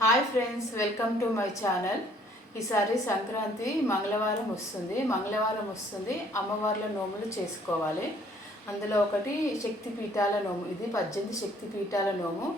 Hi friends welcome to my channel ఈసారి సంక్రాంతి మంగళవారం వస్తుంది. మంగళవారం వస్తుంది. అమ్మవార్ల నోములు చేసుకోవాలి. అందులో ఒకటి శక్తి పీఠాల నోము. ఇది పద్దెనిమిది శక్తి పీఠాల నోము.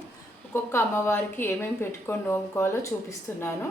ఒక్కొక్క అమ్మవారికి ఏమేమి పెట్టుకొని నోముకోవాలో చూపిస్తున్నాను.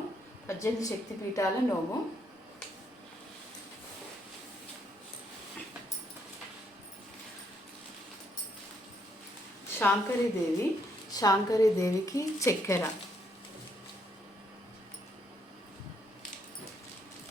పద్దెనిమిది శక్తి పీఠాల నోము. శాంకరీదేవి. శాంకరీదేవికి చక్కెర.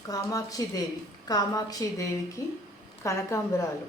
కామాక్షి దేవి కామాక్షి దేవికి కనకాంబరాలు.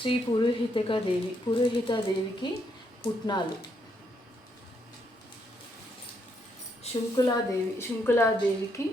శ్రీ పురోహితక దేవి పురోహిత దేవికి పుట్నాలు. శుంకులాదేవి శుంకులాదేవికి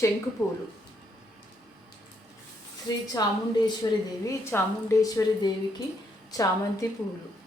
శంకుపూలు. శ్రీ చాముండేశ్వరి దేవి చాముండేశ్వరి దేవికి చామంతి పూలు.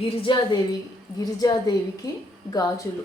గిరిజాదేవి గిరిజాదేవికి గాజులు.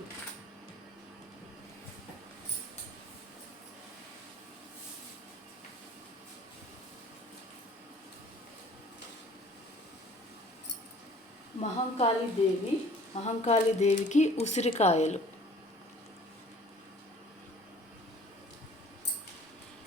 మహంకాళి దేవి మహంకాళి దేవికి ఉసిరికాయలు.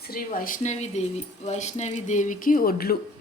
శ్రీ వైష్ణవి దేవి వైష్ణవి దేవికి ఒడ్లు.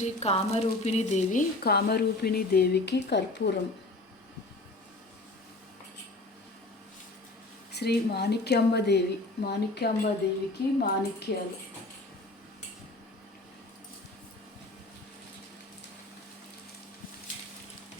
శ్రీ కామరూపిణి దేవి కామరూపిణి దేవికి కర్పూరం. శ్రీ మాణిక్యాంబ దేవి మాణిక్యాంబ దేవికి మాణిక్యాలు.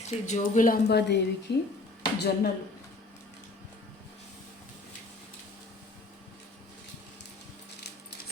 శ్రీ జోగులాంబ దేవికి జొన్నలు.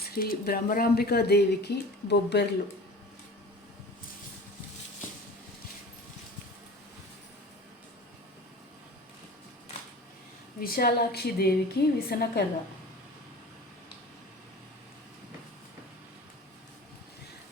శ్రీ భ్రమరాంబిక దేవికి బొబ్బెర్లు. విశాలాక్షి దేవికి విసనకర్ర.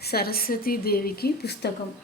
సరస్వతీదేవికి పుస్తకం.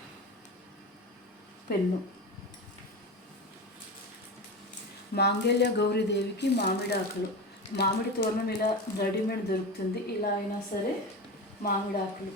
పెన్ను. మాంగళ్య గౌరీ దేవికి మామిడాకులు. మామిడి తోరణం ఇలా రెడీమేడ్ దొరుకుతుంది. ఇలా అయినా సరే మామిడాకులు.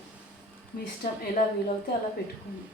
మీ ఇష్టం ఎలా వీలవుతే అలా పెట్టుకోండి.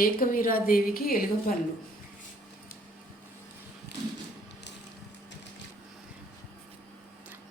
ఏకవీరాదేవికి ఎలుగుపళ్ళు.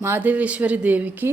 మాధవేశ్వరి దేవికి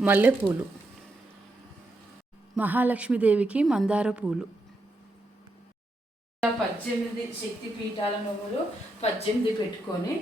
మల్లెపూలు. మహాలక్ష్మీదేవికి మందార పూలు. పద్దెనిమిది శక్తి పీఠాల నోములు పద్దెనిమిది పెట్టుకొని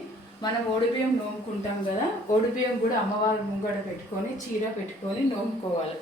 మనం ఓడిబియ్యం నోముకుంటాం కదా ఓడిబియ్యం కూడా అమ్మవారి ముంగడ పెట్టుకొని చీర పెట్టుకొని నోముకోవాలి.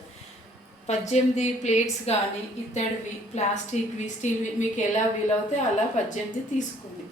పద్దెనిమిది ప్లేట్స్ కానీ ఇత్తడివి ప్లాస్టిక్వి స్టీల్వి మీకు ఎలా వీలవుతే అలా పద్దెనిమిది తీసుకుంది.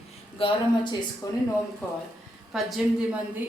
గౌరమ్మ చేసుకొని నోముకోవాలి. పద్దెనిమిది మంది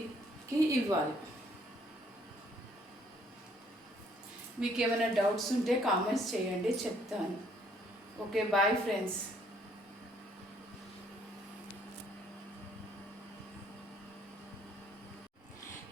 కి ఇవ్వాలి. మీకు ఏమైనా డౌట్స్ ఉంటే కామెంట్స్ చేయండి చెప్తాను. Okay bye friends.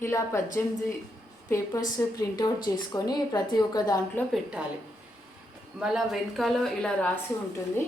ఇలా పద్దెనిమిది పేపర్స్ ప్రింట్అవుట్ చేసుకొని ప్రతి ఒక్క దాంట్లో పెట్టాలి. మళ్ళీ వెనకాల ఇలా రాసి ఉంటుంది.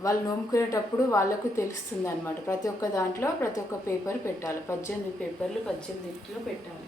వాళ్ళు నోముకునేటప్పుడు వాళ్ళకు తెలుస్తుంది అనమాట ప్రతి ఒక్క దాంట్లో ప్రతి ఒక్క పేపర్ పెట్టాలి. పద్దెనిమిది పేపర్లు పద్దెనిమిదిలో పెట్టాలి.